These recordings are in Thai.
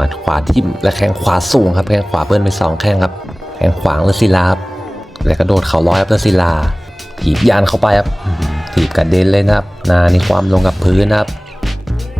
มัดขวาทิ่มและแข้งขวาสูงครับแข้งขวาเบิ้ลไปสองแข้งครับแข้งขวางเลศิลาครับแล้วก็โดดเข่าร้อยครับเลศิลาถีบยานเข้าไปครับถีบกระเด็นเลยนะครับนานี่ความลงกับพื้นนะครับ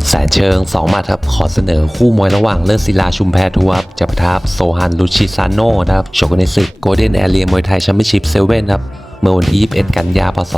แสนเชิง2หมัดครับขอเสนอคู่มวยระหว่างเลิศศิลาชุมแพทัวร์ครับจะปะทะโซฮันลูชิซานโนนะครับชกกันในศึกโกลเด้นแอเรียมวยไทยแชมเปี้ยนชิพเซเว่นครับเมื่อวันที่ 21 กันยา พศ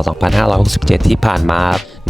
2567 ที่ผ่านมา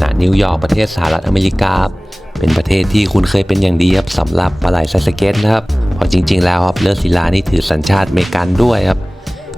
ณนิวยอร์กประเทศสหรัฐอเมริกาครับ เป็นประเทศที่คุณเคยเป็นอย่างดีครับสำหรับปลาไหลไซสเก็ตนะครับเพราะจริง ๆ แล้วครับเลิศศิลานี่ถือสัญชาติอเมริกันด้วยครับ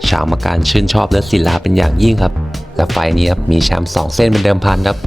ชาวมาการชื่นชอบเลิศศิลาเป็นอย่างยิ่งครับ และไฟล์นี้ครับมีแชมป์2เส้นเป็นเดิมพันครับ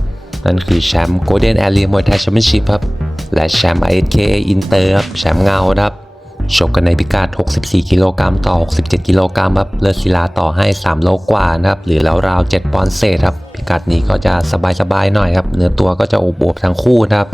นั่นคือแชมป์ Golden Area Muay Thai Championship ครับ และแชมป์ ISKA Inter ครับแชมป์เงาครับชกกันในพิกัด 64 กิโลกรัมต่อ 67 กิโลกรัมครับ เลิศศิลาต่อให้ 3 โลกว่านะครับ หรือราวๆ 7 ปอนด์เศษครับ พิกัดนี้ก็จะสบายๆ หน่อยครับ เนื้อตัวก็จะอบอวบทั้งคู่นะครับ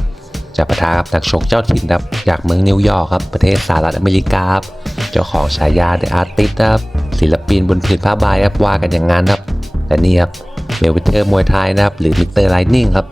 จะปะทะกับนักชกเจ้าถิ่นครับจากเมืองนิวยอร์กครับประเทศสหรัฐอเมริกาครับเจ้าของฉายา The Artist ครับศิลปินบนผืนผ้าใบครับว่ากันอย่างนั้นครับและนี่ครับเมลวิเทอร์มวยไทยนะครับหรือมิสเตอร์ไลนิ่งครับ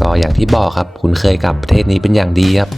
ก็อย่างที่บอกครับคุ้นเคยกับประเทศนี้เป็นอย่างดีครับ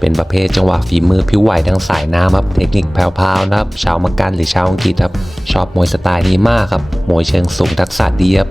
เป็นประเภทจังหวะฝีมือผิวไหวทางสายน้ำครับเทคนิคแผ่วๆนะครับชาวมักกันหรือชาวอังกฤษครับชอบมวยสไตล์นี้มากครับมวยเชิงสูงทักษะดีครับ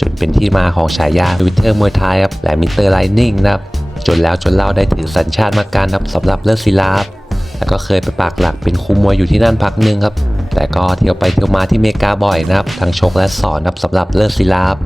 จนเป็นที่มาของฉายาวิเทอร์มวยไทยครับและมิสเตอร์ไลนิ่งนะครับ จนแล้วจนเล่าได้ถือสัญชาติมาการครับสำหรับเลิศศิลาครับแล้วก็เคยไปปักหลักเป็นครูมวยอยู่ที่นั่นพักหนึ่งครับ แต่ก็เที่ยวไปเที่ยวมาที่เมกาบ่อยนะครับทั้งชกและสอนครับสำหรับเลิศศิลาครับ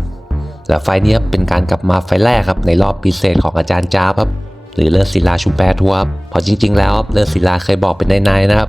และไฟนี้เป็นการกลับมาไฟแรกครับในรอบพิเศษของอาจารย์จ้าบครับหรือเลิศศิลาชุมแพทัวร์เพราะจริง ๆ แล้วเลิศศิลาเคยบอกเป็นในๆนะครับ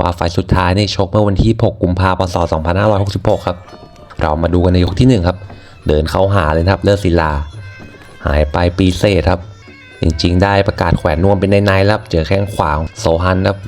ว่าไฟสุดท้ายในชกเมื่อวันที่ 6 กุมภาพันธ์ศ2566 ครับ เรามาดูกันในยกที่ 1 ครับ เดินเข้าหาเลยครับเลิศศิลา หายไปปีเศษครับ จริงๆ ได้ประกาศแขวนนวมเป็นในๆแล้วครับเจอแข้งขวาโซฮันครับ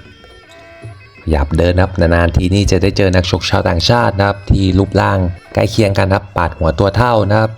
หยับเดินครับนานๆทีนี่จะได้เจอนักชกชาวต่างชาตินะครับ ที่รูปร่างใกล้เคียงกันครับปาดหัวตัวเท่านะครับ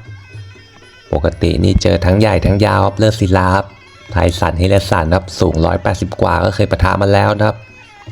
ปกตินี่เจอทั้งใหญ่ทั้งยาวครับเลิศศิลาครับไทสันฮิเลสันครับสูง 180 กว่าก็เคยประทามาแล้วนะครับ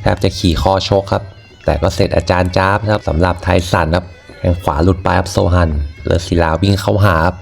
แทบจะขี่คอชกครับ แต่ก็เสร็จอาจารย์จ้าบนะครับสำหรับไทสันครับแข้งขวาหลุดไปครับโซฮัน เลิศศิลาวิ่งเข้าหาครับ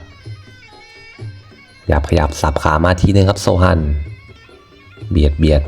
หยับขยับสับขามาทีนึงครับโซฮัน เบียดเบียด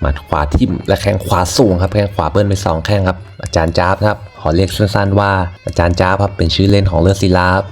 หมัดขวาทิ่มและแข้งขวาสูงครับแข้งขวาเบิ้ลไปสองแข้งครับอาจารย์จ้าบครับขอเรียกสั้นๆว่าอาจารย์จ้าบครับเป็นชื่อเล่นของเลือดศิลาครับ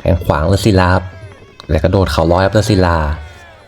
แข้งขวางเลือดศิลารับและกระโดดเข่าร้อยครับเลือดศิลา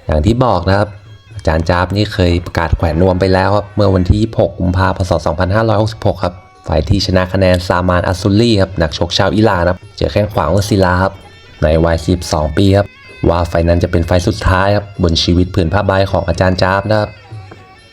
อย่างที่บอกนะครับอาจารย์จ้าบนี่เคยประกาศแขวนนวมไปแล้วครับเมื่อวันที่ 6 กุมภาพันธ์ พศ 2566 ครับฝ่ายที่ชนะคะแนนซามานอัสซุลลี่ครับนักชกชาวอิหร่านครับเจอแข้งขวางเลือดศิลาครับในวัย 12 ปีครับ ว่าไฟนั้นจะเป็นไฟสุดท้ายครับบนชีวิตผืนผ้าใบของอาจารย์จ้าบนะครับ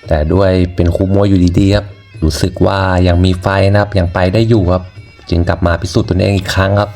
แต่ด้วยเป็นครูมวยอยู่ดีๆครับรู้สึกว่ายังมีไฟนะครับยังไปได้อยู่ครับ จึงกลับมาพิสูจน์ตนเองอีกครั้งครับ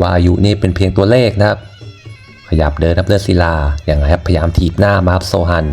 ว่าอายุนี่เป็นเพียงตัวเลขนะครับ ขยับเดินครับเลือดศิลาอย่างไรครับพยายามถีบหน้ามาครับโซฮัน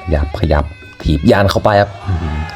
ขยับขยับถีบยานเข้าไปครับ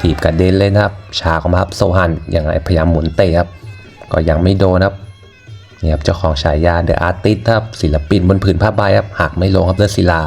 ถีบกระเด็นเลยนะครับ ชาเข้ามาครับโซฮันอย่างไรพยายามหมุนเตะครับก็ยังไม่โดนครับ นี่ครับเจ้าของฉายาเดอะอาร์ติสครับศิลปินบนผืนผ้าใบครับหักไม่ลงครับเลือดศิลา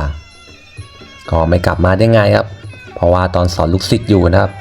ก็ไม่กลับมาได้ไงครับ เพราะว่าตอนสอนลูกศิษย์อยู่นะครับ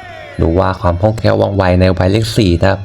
ดูว่าความคล่องแคล่วว่องไวในวัยเลขสี่นะครับ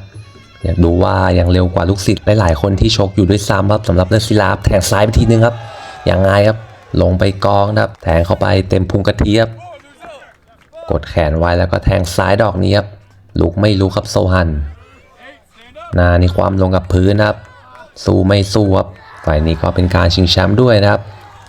อยากดูว่ายังเร็วกว่าลูกศิษย์หลายๆคนที่ชกอยู่ด้วยซ้ำครับสำหรับเลสซิลาแทงซ้ายไปทีนึงครับอย่างไงครับลงไปกองนะครับ แทงเข้าไปเต็มพุงกระเทียบ กดแขนไว้แล้วก็แทงซ้ายดอกนี้ครับลุกไม่ลุกครับโซฮันนานี่ความลงกับพื้นนะครับ สู้ไม่สู้ครับฝ่ายนี้ก็เป็นการชิงแชมป์ด้วยนะครับ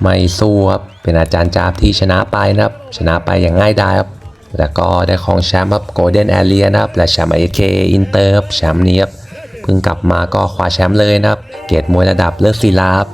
ไม่สู้ครับเป็นอาจารย์จาบที่ชนะไปนะครับ ชนะไปอย่างง่ายดายครับ แล้วก็ได้ของแชมป์ครับโกลเด้นแอเรียนะครับ และแชมป์ไอเคอินเตอร์ครับแชมป์นี้ครับเพิ่งกลับมาก็คว้าแชมป์เลยนะครับ เกรดมวยระดับเลิศศิลาครับ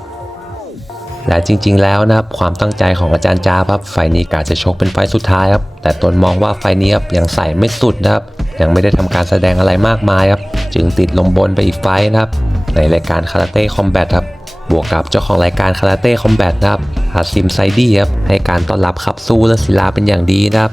และจริง ๆ แล้วนะครับความตั้งใจของอาจารย์จ้าครับไฟนี้กาจะชกเป็นไฟสุดท้ายครับแต่ตนมองว่าไฟนี้ครับยังใส่ไม่สุดนะครับยังไม่ได้ทำการแสดงอะไรมากมายครับจึงติดลมบนไปอีกไฟนะครับในรายการคาราเต้คอมแบทครับบวกกับเจ้าของรายการคาราเต้คอมแบทนะครับฮาซิมไซดี้ครับให้การต้อนรับขับสู้และศิลาเป็นอย่างดีนะครับ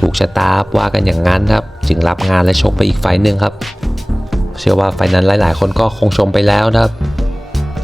ถูกชะตาว่ากันอย่างนั้นครับจึงรับงานและชกไปอีกไฟหนึ่งครับ เชื่อว่าไฟนั้นหลาย ๆ คนก็คงชมไปแล้วนะครับ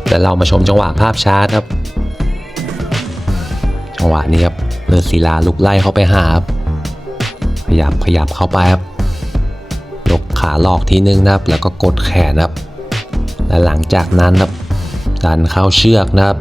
แต่เรามาชมจังหวะภาพช้าครับ จังหวะนี้ครับเลือดศิลาลุกไล่เข้าไปหาครับขยับขยับเข้าไปครับยกขาหลอกทีนึงนะครับ แล้วก็กดแขนครับ และหลังจากนั้นครับดันเข้าเชือกนะครับ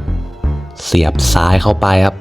เสียบซ้ายเข้าไปครับ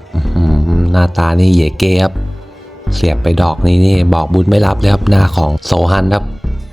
หน้าตานี่เยเก้ครับ เสียบไปดอกนี้นี่บอกบุญไม่รับเลยครับหน้าของโซฮันครับ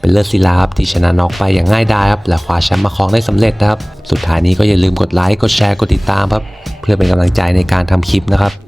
เป็นเลือดศิลาครับที่ชนะน็อกไปอย่างง่ายดายครับและคว้าแชมป์มาครองได้สำเร็จนะครับ สุดท้ายนี้ก็อย่าลืมกดไลค์กดแชร์กดติดตามครับเพื่อเป็นกำลังใจในการทำคลิปนะครับ